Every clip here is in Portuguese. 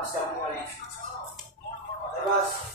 buscar um ali. Además.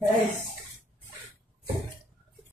É isso.